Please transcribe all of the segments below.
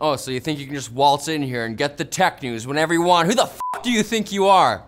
Oh, so you think you can just waltz in here and get the tech news whenever you want? Who the f do you think you are?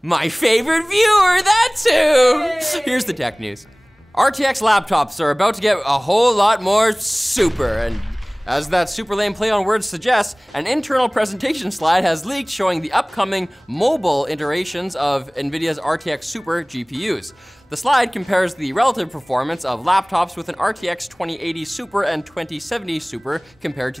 My favorite viewer, that's who! Here's the tech news. RTX laptops are about to get a whole lot more super, and as that super lame play on words suggests, an internal presentation slide has leaked showing the upcoming mobile iterations of NVIDIA's RTX Super GPUs. The slide compares the relative performance of laptops with an RTX 2080 Super and 2070 Super compared to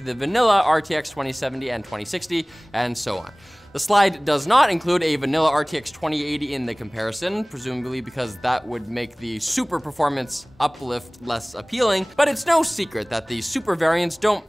the vanilla RTX 2070 and 2060, and so on. The slide does not include a vanilla RTX 2080 in the comparison, presumably because that would make the super performance uplift less appealing, but it's no secret that the super variants don't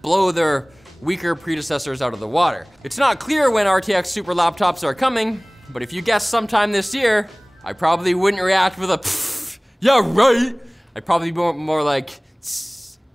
blow their weaker predecessors out of the water. It's not clear when RTX super laptops are coming, but if you guess sometime this year, I probably wouldn't react with a pfft, yeah right. I'd probably be more, like,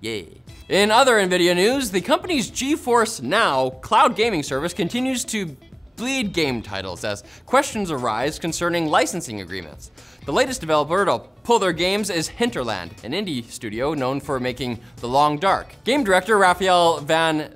yeah. In other NVIDIA news, the company's GeForce Now cloud gaming service continues to bleed game titles as questions arise concerning licensing agreements. The latest developer to pull their games is Hinterland, an indie studio known for making The Long Dark. Game director Raphael van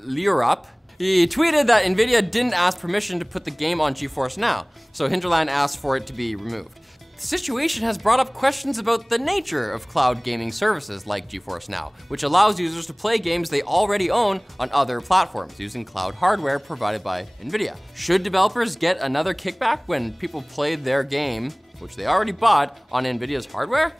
Lierop he tweeted that NVIDIA didn't ask permission to put the game on GeForce Now, so Hinterland asked for it to be removed. The situation has brought up questions about the nature of cloud gaming services like GeForce Now, which allows users to play games they already own on other platforms using cloud hardware provided by NVIDIA. Should developers get another kickback when people play their game which they already bought on NVIDIA's hardware?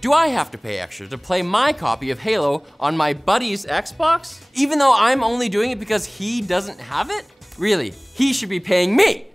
Do I have to pay extra to play my copy of Halo on my buddy's Xbox? Even though I'm only doing it because he doesn't have it? Really, he should be paying me.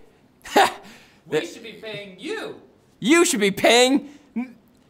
we should be paying you. You should be paying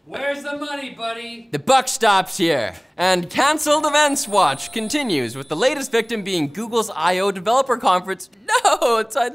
Where's the money, buddy? The buck stops here. And canceled events watch continues with the latest victim being Google's I.O. developer conference. No, it's I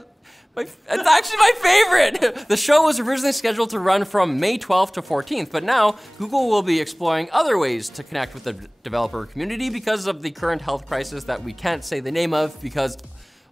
my, it's actually my favorite. The show was originally scheduled to run from May 12th to 14th, but now Google will be exploring other ways to connect with the developer community because of the current health crisis that we can't say the name of because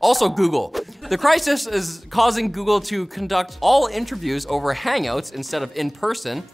also Google. The crisis is causing Google to conduct all interviews over Hangouts instead of in person.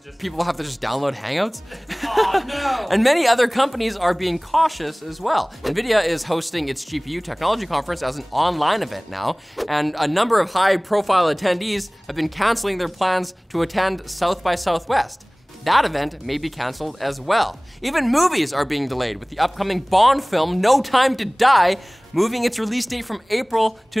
People have to just download Hangouts. Oh, no. and many other companies are being cautious as well. NVIDIA is hosting its GPU Technology Conference as an online event now, and a number of high profile attendees have been canceling their plans to attend South by Southwest that event may be canceled as well. Even movies are being delayed with the upcoming Bond film, No Time to Die, moving its release date from April to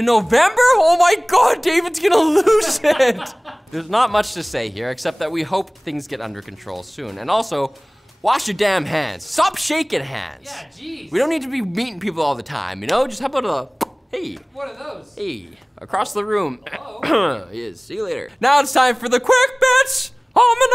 November. Oh my God, David's gonna lose it. There's not much to say here, except that we hope things get under control soon. And also, wash your damn hands. Stop shaking hands. Yeah, jeez. We don't need to be meeting people all the time, you know? Just how about a, hey. What are those? Hey, across the room. yes, see you later. Now it's time for the quick.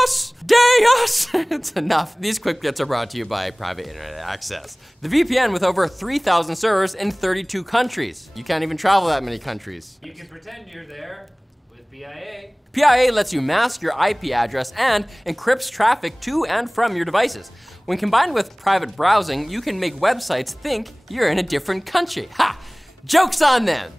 Ominous Deus! it's enough. These quick bits are brought to you by Private Internet Access. The VPN with over 3,000 servers in 32 countries. You can't even travel that many countries. You can pretend you're there with PIA. PIA lets you mask your IP address and encrypts traffic to and from your devices. When combined with private browsing, you can make websites think you're in a different country. Ha! Joke's on them!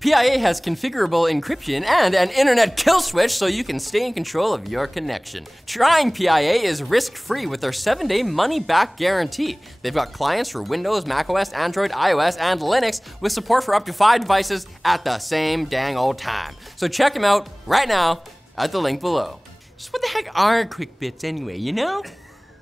PIA has configurable encryption and an internet kill switch so you can stay in control of your connection. Trying PIA is risk-free with their seven-day money-back guarantee. They've got clients for Windows, macOS, Android, iOS, and Linux with support for up to five devices at the same dang old time. So check them out right now at the link below. Just what the heck are quick bits anyway, you know?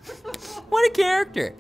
what a character.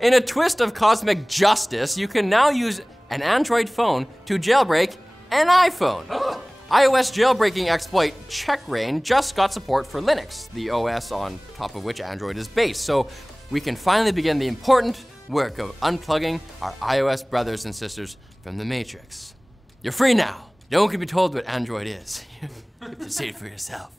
In a twist of cosmic justice, you can now use an Android phone to jailbreak an iPhone. iOS jailbreaking exploit Checkra1n just got support for Linux, the OS on top of which Android is based. So we can finally begin the important work of unplugging our iOS brothers and sisters from the Matrix. You're free now. No one can be told what Android is. you have to see it for yourself.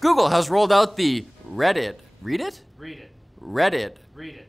Google has rolled out the Reddit, read it? Read it. Reddit Read it.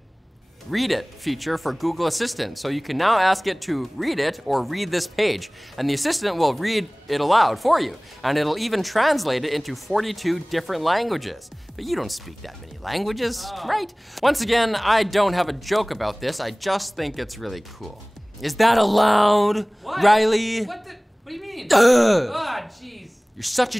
Read it feature for Google Assistant. So you can now ask it to read it or read this page, and the assistant will read it aloud for you. And it'll even translate it into 42 different languages. But you don't speak that many languages, right? Once again, I don't have a joke about this, I just think it's really cool. Is that allowed, What? Riley? What the? What do you mean? Ugh. Ah, jeez. You're such a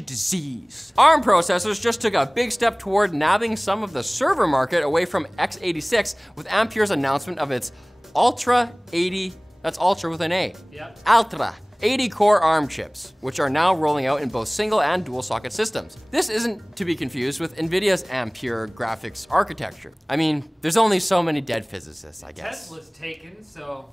disease. ARM processors just took a big step toward nabbing some of the server market away from x86 with Ampere's announcement of its Altra 80, that's Altra with an A. Yep. Altra 80 core ARM chips, which are now rolling out in both single and dual socket systems. This isn't to be confused with NVIDIA's Ampere graphics architecture. I mean, there's only so many dead physicists, I guess. Tesla's taken, so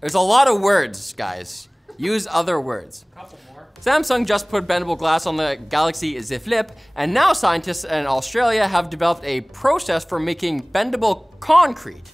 There's a lot of words, guys. Use other words. a couple more. Samsung just put bendable glass on the Galaxy Z Flip, and now scientists in Australia have developed a process for making bendable concrete.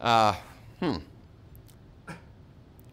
Uh, hmm.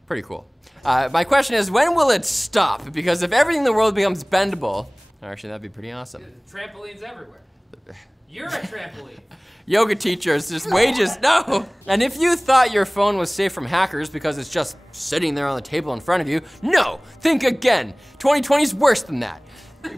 Pretty cool. Uh, my question is, when will it stop? Because if everything in the world becomes bendable, actually that'd be pretty awesome. Trampolines everywhere. You're a trampoline. Yoga teachers, just wages, no. And if you thought your phone was safe from hackers because it's just sitting there on the table in front of you, no, think again. 2020 is worse than that.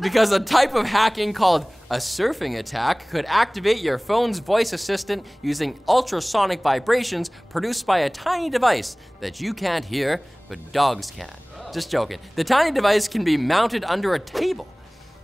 Because a type of hacking called a surfing attack could activate your phone's voice assistant using ultrasonic vibrations produced by a tiny device that you can't hear, but dogs can. Just joking. The tiny device can be mounted under a table.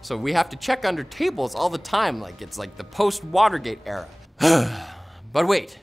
So we have to check under tables all the time, like it's like the post Watergate era. but wait,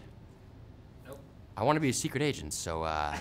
Nope. I want to be a secret agent, so uh,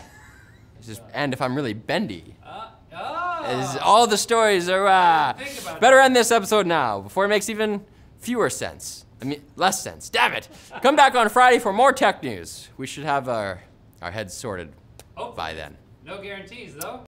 just, and if I'm really bendy, Uh, oh. is all the stories are uh, better end this episode now before it makes even fewer sense. I mean, less sense. Damn it! Come back on Friday for more tech news. We should have our our heads sorted Hopefully. by then. No guarantees, though.